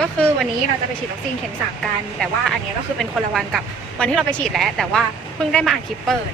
ก็คือวันนี้เราจะไปฉีดวัคซีนเข็มสามกัน แต่ว่าอันนี้ก็คือเป็นคนละวันกับวันที่เราไปฉีดแล้ว แต่ว่าเพิ่งได้มาอ่านคลิปเปิด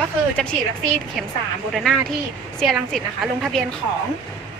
ก็คือจะฉีดวัคซีนเข็มสามบูรณาที่เซียรังสิตนะคะ ลงทะเบียนของ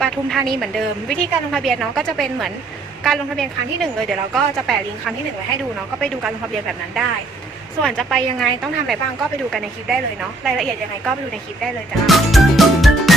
ปทุมธานีเหมือนเดิม วิธีการลงทะเบียนเนาะก็จะเป็นเหมือนการลงทะเบียนครั้งที่หนึ่งเลยเดี๋ยวเราก็จะแปะลิงก์ครั้งที่หนึ่งไว้ให้ดูเนาะก็ไปดูการลงทะเบียนแบบนั้นได้ ส่วนจะไปยังไงต้องทำอะไรบ้างก็ไปดูกันในคลิปได้เลยเนาะรายละเอียดยังไงก็ไปดูในคลิปได้เลยจ้า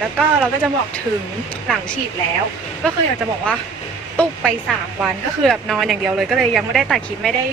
แล้วก็เราก็จะบอกถึงหลังฉีดแล้ว ก็คืออยากจะบอกว่าตุกไป3วันก็คือแบบนอนอย่างเดียวเลยก็เลยยังไม่ได้ตัดคลิปไม่ได้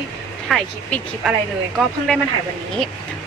ถ่ายคลิปปิดคลิปอะไรเลย ก็เพิ่งได้มาถ่ายวันนี้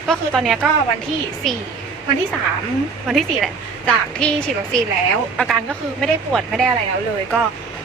ก็คือตอนนี้ก็วันที่ 4 วันที่ 3 วันที่ 4 แหละ จากที่ฉีดวัคซีนแล้ว อาการก็คือไม่ได้ปวดไม่ได้อะไรแล้วเลย ก็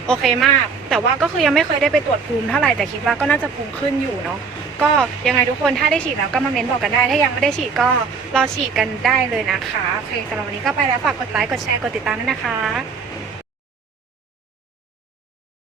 โอเคมาก แต่ว่าก็คือยังไม่เคยได้ไปตรวจภูมิเท่าไหร่แต่คิดว่าก็น่าจะภูมิขึ้นอยู่เนาะ ก็ยังไงทุกคนถ้าได้ฉีดแล้วก็มาเม้นบอกกันได้ ถ้ายังไม่ได้ฉีดก็รอฉีดกันได้เลยนะคะโอเคสำหรับวันนี้ก็ไปแล้วฝากกดไลค์กดแชร์กดติดตามด้วยนะคะ